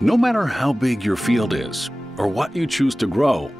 No matter how big your field is or what you choose to grow,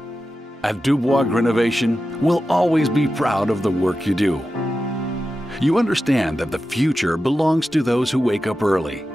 at Dubois Agrinovation, we'll always be proud of the work you do. You understand that the future belongs to those who wake up early,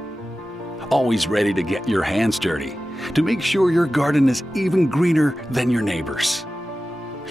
always ready to get your hands dirty to make sure your garden is even greener than your neighbor's.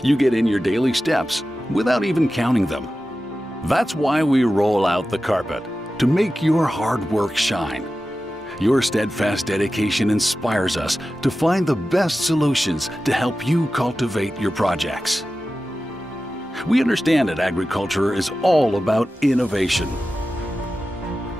You get in your daily steps without even counting them. That's why we roll out the carpet to make your hard work shine. Your steadfast dedication inspires us to find the best solutions to help you cultivate your projects. We understand that agriculture is all about innovation.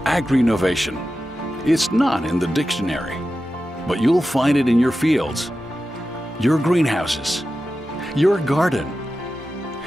Agri-innovation. It's not in the dictionary, but you'll find it in your fields, your greenhouses, your garden,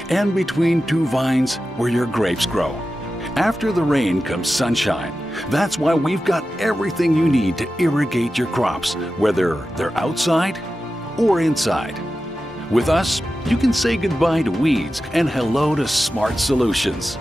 and between two vines where your grapes grow. After the rain comes sunshine. That's why we've got everything you need to irrigate your crops, whether they're outside or inside. With us, you can say goodbye to weeds and hello to smart solutions.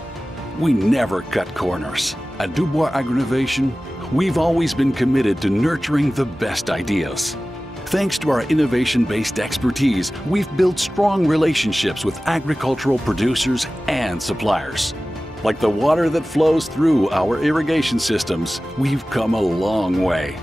We never cut corners. At Dubois Agrinovation, we've always been committed to nurturing the best ideas. Thanks to our innovation-based expertise, we've built strong relationships with agricultural producers and suppliers. Like the water that flows through our irrigation systems, we've come a long way.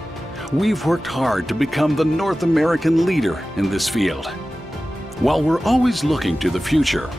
We've worked hard to become the North American leader in this field. While we're always looking to the future,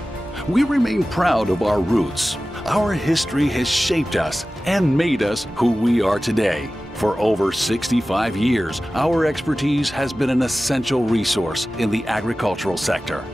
we remain proud of our roots. Our history has shaped us and made us who we are today. For over 65 years, our expertise has been an essential resource in the agricultural sector.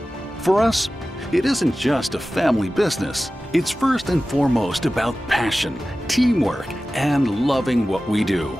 For us, it isn't just a family business. It's first and foremost about passion, teamwork, and loving what we do.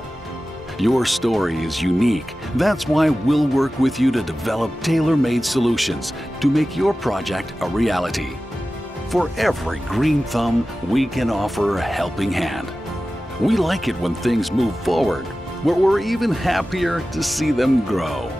Your story is unique. That's why we'll work with you to develop tailor-made solutions to make your project a reality. For every green thumb, we can offer a helping hand. We like it when things move forward, but we're even happier to see them grow.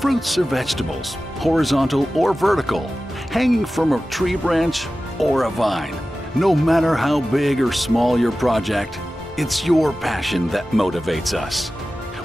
Fruits or vegetables, horizontal or vertical, hanging from a tree branch or a vine. No matter how big or small your project, it's your passion that motivates us.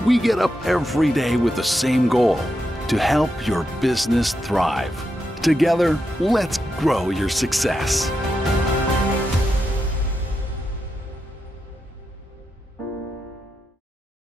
We get up every day with the same goal to help your business thrive. Together, let's grow your success.